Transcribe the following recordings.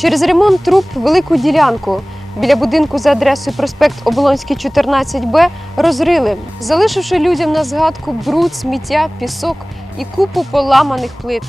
Через ремонт труб велику ділянку біля будинку за адресою проспект Оболонський, 14Б розрили, залишивши людям на згадку бруд, сміття, пісок і купу поламаних плит.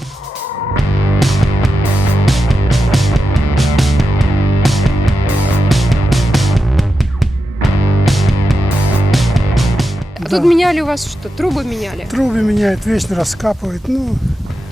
А Да. Тут меняли у вас что? Трубы меняли? Трубы меняют, вечно раскапывают. Ну,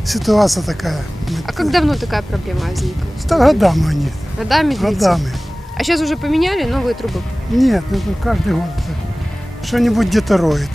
ситуация такая. А как давно такая проблема возникла? Да, годами они, Годами длится? годами. А сейчас уже поменяли новые трубы? Нет, ну, это каждый год это что-нибудь где-то роет.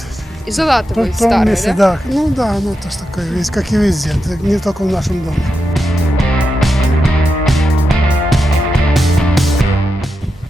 Изолатовые В том старые, месте, да? да? Ну да, ну то ж такое, есть, как и везде, это не только в нашем доме.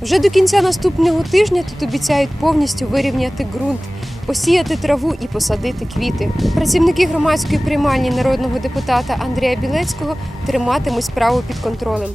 Вже до кінця наступного тижня тут обіцяють повністю вирівняти ґрунт, посіяти траву і посадити квіти. Працівники громадської приймальні народного депутата Андрія Білецького триматимуть справу під контролем.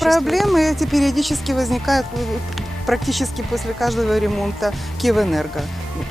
Проблемы эти периодически возникают э, практически после каждого ремонта Киевэнерго.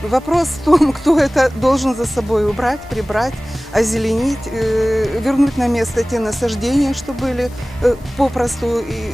Вопрос в том, кто это должен за собой убрать, прибрать, озеленить, э, вернуть на место те насаждения, что были э, попросту и-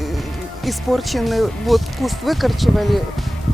испорчены. Вот куст выкорчевали,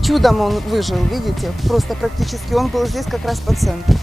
чудом он выжил, видите, просто практически он был здесь как раз по центру.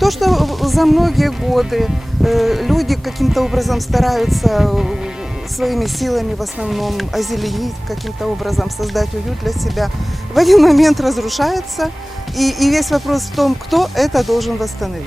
То, что за многие годы э, люди каким-то образом стараются э, своими силами в основном озеленить, каким-то образом создать уют для себя, в один момент разрушается. И, и весь вопрос в том, кто это должен восстановить.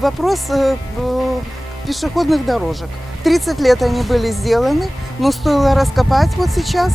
Вопрос э, э, пешеходных дорожек. 30 лет они были сделаны, но стоило раскопать вот сейчас,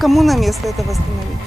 кому на место это восстановить.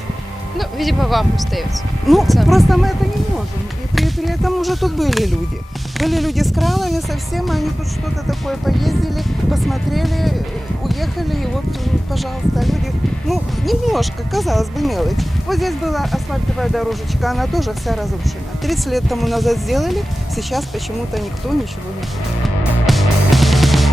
Ну, видимо, вам остається. Ну, Сами. просто мы это не можем. И при, при этом уже тут были люди. Были люди с кранами совсем, они тут что-то такое поездили, посмотрели, уехали, и вот, э, пожалуйста, люди, ну, немножко, казалось бы, мелочь. Вот здесь была асфальтовая дорожечка, она тоже вся разрушена. 30 лет тому назад сделали, сейчас почему-то никто ничего не делает.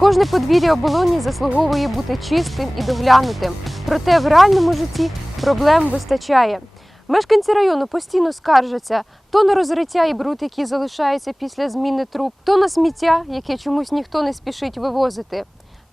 Кожне подвір'я оболоні заслуговує бути чистим і доглянутим. Проте в реальному житті проблем вистачає. Мешканці району постійно скаржаться то на розриття і бруд, який залишається після зміни труб, то на сміття, яке чомусь ніхто не спішить вивозити.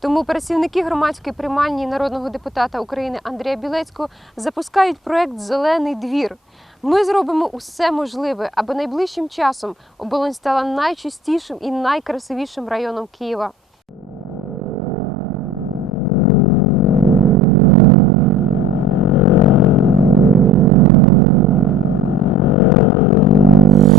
Тому працівники громадської приймальні народного депутата України Андрія Білецького запускають проект Зелений двір. Ми зробимо усе можливе, аби найближчим часом оболонь стала найчистішим і найкрасивішим районом Києва.